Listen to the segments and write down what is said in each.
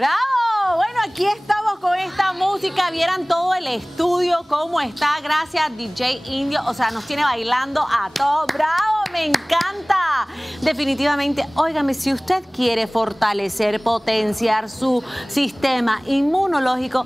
¡Bravo! Bueno, aquí estamos con esta música. Vieran todo el estudio, cómo está. Gracias, DJ Indio. O sea, nos tiene bailando a todos. ¡Bravo! Me encanta. Definitivamente, óigame, si usted quiere fortalecer, potenciar su sistema inmunológico,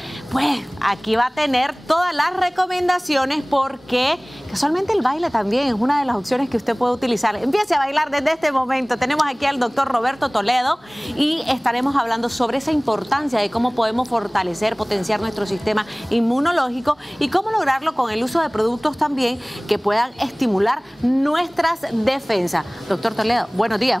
pues aquí va a tener todas las recomendaciones porque casualmente el baile también es una de las opciones que usted puede utilizar. Empiece a bailar desde este momento. Tenemos aquí al doctor Roberto Toledo y estaremos hablando sobre esa importancia de cómo podemos fortalecer, potenciar nuestro sistema inmunológico y cómo lograrlo con el uso de productos también que puedan estimular nuestras defensas. Doctor Toledo, buenos días,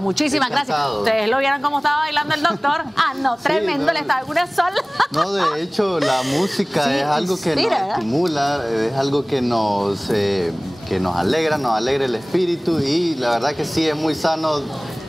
muchísimas gracias. Ustedes lo vieron cómo estaba bailando el doctor. Ah, no, tremendo, le estaba una sola. No, de hecho, la música es algo que nos estimula, es algo que nos, eh, que nos alegra, nos alegra el espíritu y la verdad que sí es muy sano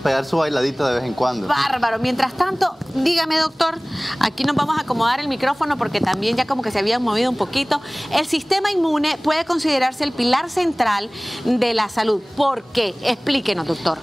pegar su bailadita de vez en cuando. Bárbaro. Mientras tanto, dígame, doctor, aquí nos vamos a acomodar el micrófono porque también ya como que se había movido un poquito. El sistema inmune puede considerarse el pilar central de la salud. ¿Por qué? Explíquenos, doctor.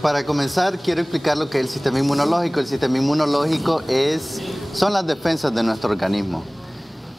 Para comenzar, quiero explicar lo que es el sistema inmunológico. El sistema inmunológico es, son las defensas de nuestro organismo.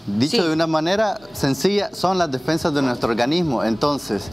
Dicho de una manera sencilla, son las defensas de nuestro organismo. Entonces,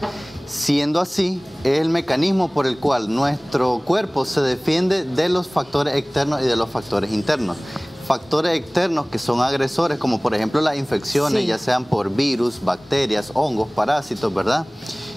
siendo así, es el mecanismo por el cual nuestro cuerpo se defiende de los factores externos y de los factores internos factores externos que son agresores, como por ejemplo las infecciones, ya sean por virus, bacterias, hongos, parásitos, ¿verdad?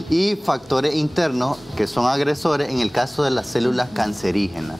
Y factores internos que son agresores en el caso de las células cancerígenas,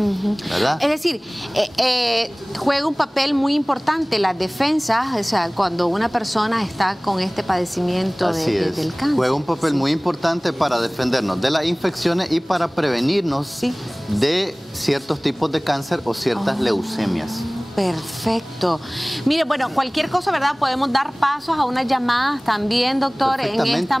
¿verdad? Es decir, eh, eh, juega un papel muy importante las defensas, o sea, cuando una persona está con este padecimiento del cáncer. Juega un papel muy importante para defendernos de las infecciones y para prevenirnos de ciertos tipos de cáncer o ciertas oh. leucemias. Perfecto. Mire, bueno, cualquier cosa, ¿verdad? Podemos dar pasos a unas llamadas también, doctor, en esta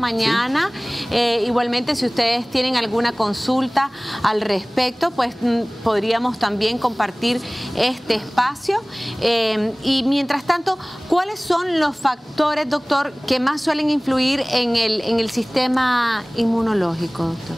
mañana. Eh, igualmente, si ustedes tienen alguna consulta al respecto, pues mm, podríamos también compartir este espacio. Eh, y mientras tanto, ¿cuáles son los factores, doctor, que más suelen influir en el, en el sistema inmunológico, doctor?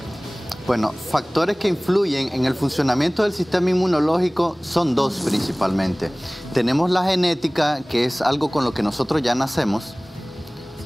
Bueno, factores que influyen en el funcionamiento del sistema inmunológico son dos principalmente. Tenemos la genética, que es algo con lo que nosotros ya nacemos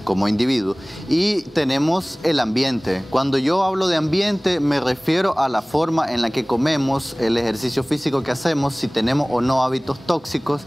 como individuo, y tenemos el ambiente. Cuando yo hablo de ambiente me refiero a la forma en la que comemos, el ejercicio físico que hacemos, si tenemos o no hábitos tóxicos,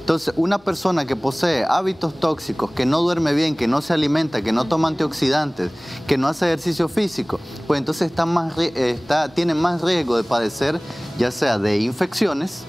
entonces, una persona que posee hábitos tóxicos, que no duerme bien, que no se alimenta, que no toma antioxidantes, que no hace ejercicio físico, pues entonces está, tiene más riesgo de padecer ya sea de infecciones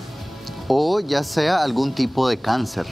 o ya sea algún tipo de cáncer.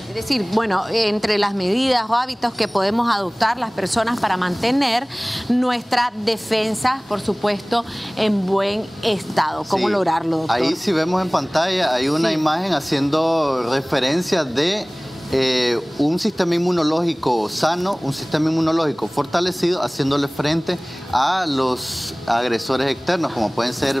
Es decir, bueno, entre las medidas o hábitos que podemos adoptar las personas para mantener nuestra defensa, por supuesto, en buen estado. ¿Cómo lograrlo? Doctor? Ahí si vemos en pantalla hay una imagen haciendo referencia de eh, un sistema inmunológico sano, un sistema inmunológico fortalecido, haciéndole frente a los agresores externos, como pueden ser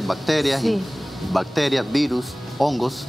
bacterias, bacterias, virus, hongos.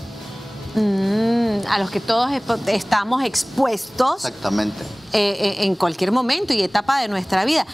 Mm, a los que todos estamos expuestos. Exactamente. Eh, eh, en cualquier momento y etapa de nuestra vida.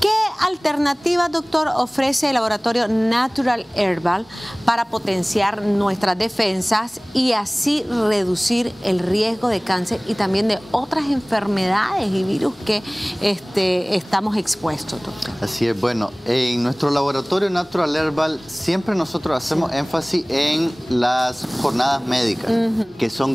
¿Qué alternativa, doctor, ofrece el laboratorio Natural Herbal para potenciar nuestras defensas y así reducir el riesgo de cáncer y también de otras enfermedades y virus que este, estamos expuestos, doctor? Así es, bueno, en nuestro laboratorio Natural Herbal siempre nosotros hacemos énfasis en las jornadas médicas, que son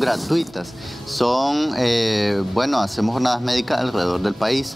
gratuitas. Son, eh, bueno, hacemos jornadas médicas alrededor del país.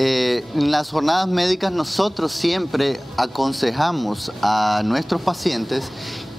Eh, en las jornadas médicas nosotros siempre aconsejamos a nuestros pacientes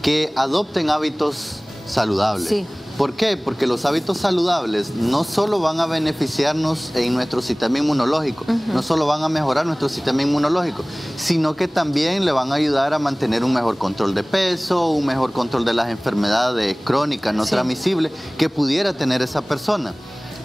que adopten hábitos saludables. ¿Por qué? Porque los hábitos saludables no solo van a beneficiarnos en nuestro sistema inmunológico, no solo van a mejorar nuestro sistema inmunológico, sino que también le van a ayudar a mantener un mejor control de peso, un mejor control de las enfermedades crónicas no transmisibles que pudiera tener esa persona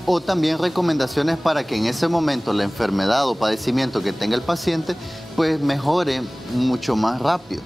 o también recomendaciones para que en ese momento la enfermedad o padecimiento que tenga el paciente pues mejore mucho más rápido.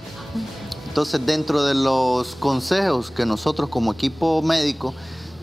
Entonces dentro de los consejos que nosotros como equipo médico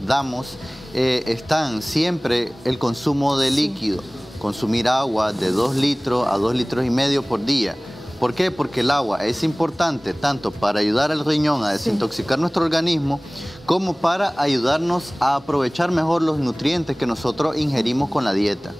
damos eh, están siempre el consumo de líquido, consumir agua de 2 litros a 2 litros y medio por día, ¿Por qué? Porque el agua es importante tanto para ayudar al riñón a desintoxicar nuestro organismo, como para ayudarnos a aprovechar mejor los nutrientes que nosotros ingerimos con la dieta.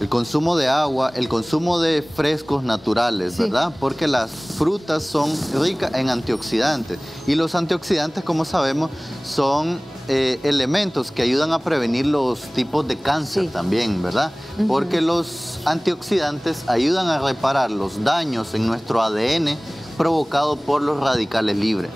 El consumo de agua, el consumo de frescos naturales, ¿verdad? Porque las frutas son ricas en antioxidantes y los antioxidantes, como sabemos, son eh, elementos que ayudan a prevenir los tipos de cáncer también, ¿verdad? Porque los antioxidantes ayudan a reparar los daños en nuestro ADN provocados por los radicales libres.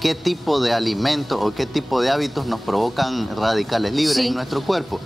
Qué tipo de alimentos o qué tipo de hábitos nos provocan radicales libres en nuestro cuerpo.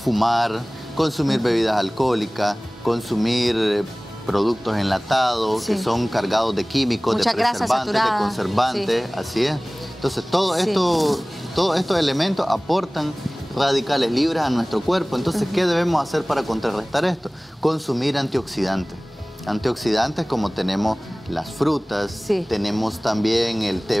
Fumar, consumir bebidas alcohólicas, consumir eh, productos enlatados que son cargados de químicos, de preservantes, de conservantes, así es. Entonces, todo esto, todos estos elementos aportan radicales libres a nuestro cuerpo. Entonces, ¿qué debemos hacer para contrarrestar esto? Consumir antioxidantes. Antioxidantes como tenemos las frutas, tenemos también el té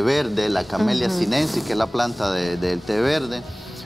verde, la camelia sinensis, que es la planta del té verde.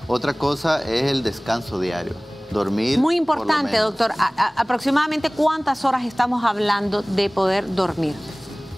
Otra cosa es el descanso diario. Dormir. Muy importante, doctor. aproximadamente cuántas horas estamos hablando de poder dormir.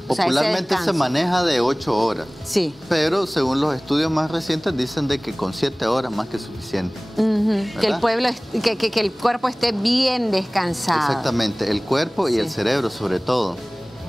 Popularmente se maneja de 8 horas. Sí. Pero según los estudios más recientes dicen de que con 7 horas más que suficiente. que, el pueblo, que, que, el cuerpo esté bien descansado. Exactamente, el cuerpo y el cerebro sobre todo,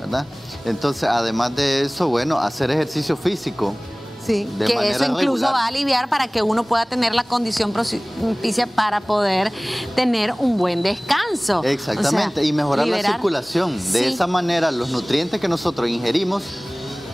¿verdad? Entonces, además de eso, bueno, hacer ejercicio físico. Sí, que eso incluso va a aliviar para que uno pueda tener la condición propicia para poder tener un buen descanso. Exactamente, y mejorar la circulación. De esa manera, los nutrientes que nosotros ingerimos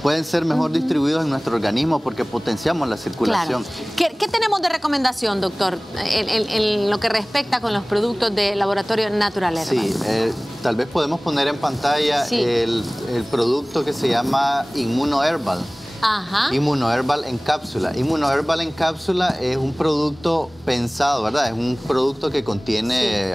pueden ser mejor distribuidos en nuestro organismo porque potenciamos la circulación. ¿Qué, tenemos de recomendación, doctor, en, lo que respecta con los productos de laboratorio natural Sí, eh, tal vez podemos poner en pantalla el, producto que se llama Inmunoherbal. Ajá. Inmunoherbal en cápsula. Inmunoherbal en cápsula es un producto pensado, ¿verdad? Es un producto que contiene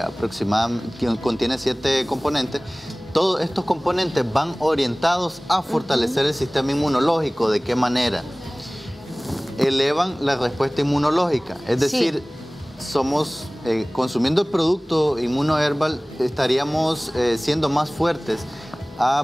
aproximadamente, contiene siete componentes. Todos estos componentes van orientados a fortalecer el sistema inmunológico. ¿De qué manera? Elevan la respuesta inmunológica. Es decir, somos eh, consumiendo el producto inmunoherbal, estaríamos eh, siendo más fuertes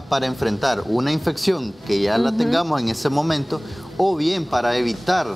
para enfrentar una infección que ya la tengamos en ese momento o bien para evitar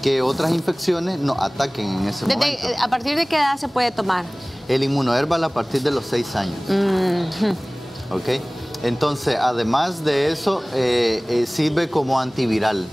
que otras infecciones nos ataquen en ese momento. Eh, ¿A partir de qué edad se puede tomar? El inmunoherbal a partir de los 6 años. ¿Ok? Entonces, además de eso, sirve como antiviral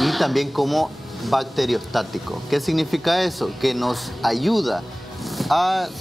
y también como bacteriostático. ¿Qué significa eso? Que nos ayuda a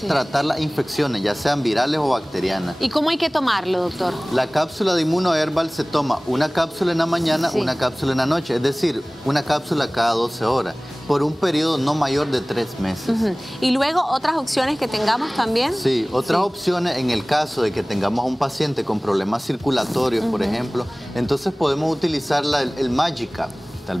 tratar las infecciones, ya sean virales o bacterianas. ¿Y cómo hay que tomarlo, doctor? La cápsula de inmunoherbal se toma una cápsula en la mañana, una cápsula en la noche, es decir, una cápsula cada 12 horas por un periodo no mayor de tres meses. ¿Y luego otras opciones que tengamos también? Sí, otras opciones en el caso de que tengamos a un paciente con problemas circulatorios, por ejemplo, entonces podemos utilizar el, el Magica. Tal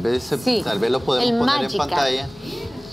vez, tal vez lo podemos poner en pantalla.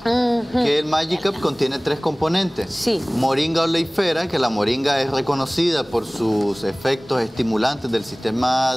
Que el Magic contiene tres componentes. Sí. Moringa oleifera, que la moringa es reconocida por sus efectos estimulantes del sistema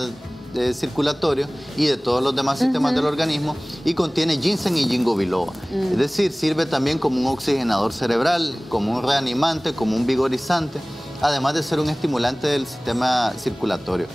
circulatorio y de todos los demás sistemas del organismo y contiene ginseng y ginkgo biloba. Mm. Es decir, sirve también como un oxigenador cerebral, como un reanimante, como un vigorizante, además de ser un estimulante del sistema circulatorio.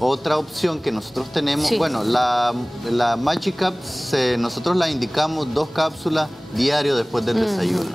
Otra opción que nosotros tenemos, bueno, la, la Magic nosotros la indicamos dos cápsulas diario después del desayuno.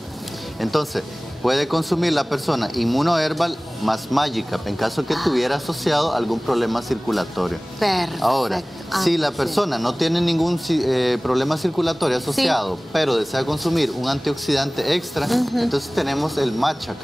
Entonces, puede consumir la persona inmunoherbal más Magic en caso que tuviera asociado algún problema circulatorio. Perfecto. Ahora, ah, si la persona no tiene ningún eh, problema circulatorio asociado, pero desea consumir un antioxidante extra, entonces tenemos el Matcha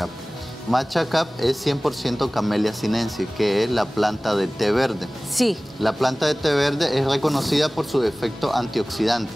Matcha Cap es 100% Camellia sinensis, que es la planta de té verde. Sí. La planta de té verde es reconocida por su efecto antioxidante.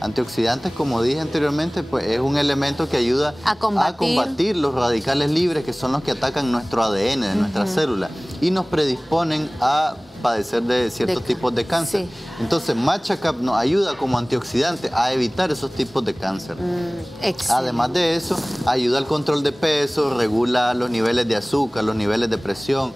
Antioxidantes, como dije anteriormente, pues es un elemento que ayuda a combatir, los radicales libres, que son los que atacan nuestro ADN de nuestra célula y nos predisponen a padecer de ciertos tipos de cáncer. Entonces, Matcha nos ayuda como antioxidante a evitar esos tipos de cáncer. Mm, Además de eso, ayuda al control de peso, regula los niveles de azúcar, los niveles de presión,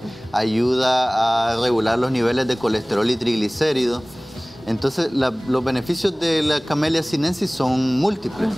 ayuda a regular los niveles de colesterol y triglicéridos. Entonces, los beneficios de la Camellia sinensis son múltiples.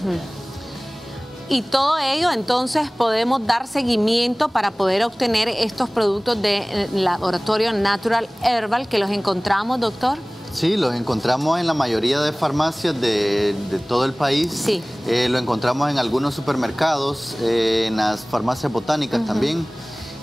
Y todo ello entonces podemos dar seguimiento para poder obtener estos productos del eh, laboratorio Natural Herbal que los encontramos, doctor. Sí, los encontramos en la mayoría de farmacias de, todo el país. Sí. Eh, lo encontramos en algunos supermercados, eh, en las farmacias botánicas también.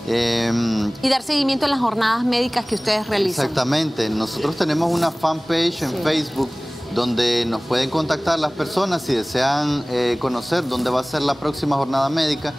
Em, y dar seguimiento en las jornadas médicas que ustedes realizan. Exactamente. Nosotros tenemos una fanpage en Facebook donde nos pueden contactar las personas si desean eh, conocer dónde va a ser la próxima jornada médica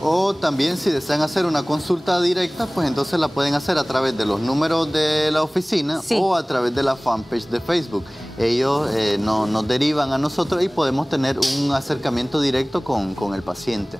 o también si desean hacer una consulta directa, pues entonces la pueden hacer a través de los números de la oficina o a través de la fanpage de Facebook. Ellos eh, nos derivan a nosotros y podemos tener un acercamiento directo con, con el paciente.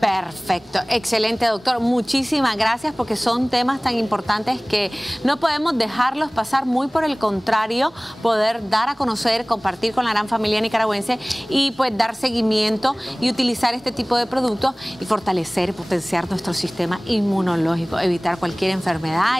Perfecto, excelente doctor. Muchísimas gracias porque son temas tan importantes que no podemos dejarlos pasar, muy por el contrario, poder dar a conocer, compartir con la gran familia nicaragüense y pues dar seguimiento y utilizar este tipo de productos y fortalecer, potenciar nuestro sistema inmunológico, evitar cualquier enfermedad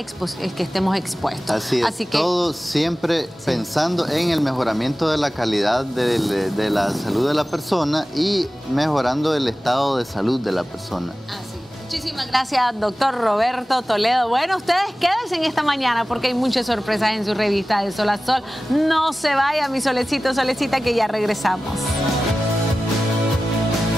que estemos expuestos. Así es, todo siempre pensando en el mejoramiento de la calidad de, de la salud de la persona y mejorando el estado de salud de la persona. Así. Muchísimas gracias, doctor Roberto Toledo. Bueno, ustedes quédense en esta mañana porque hay muchas sorpresas en su revista de Sol a Sol. No se vaya, mi solecito, solecita, que ya regresamos.